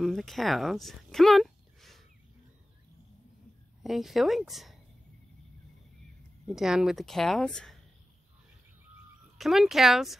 come the cows. Come on. Hey, Felix. You down with the cows? Come on, cows.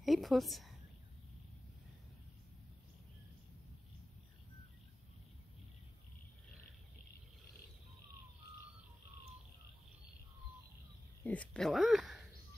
Hey, puss. There's Bella.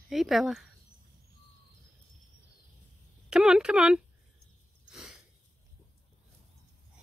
Hey, Bella. Come on, come on.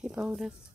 Hey, Boulders.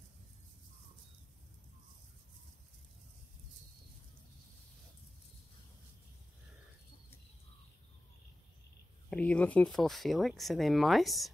What are you looking for, Felix? Are there mice?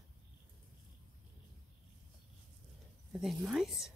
Are there mice?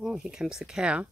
Oh, here comes the cow.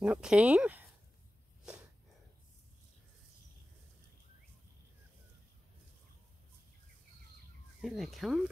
Not keen? Here they come.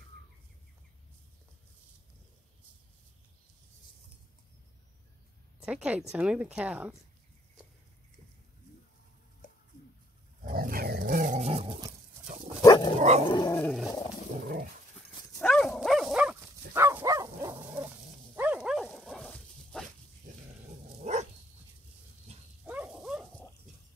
It's okay, it's only the cows.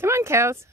Come on, cows.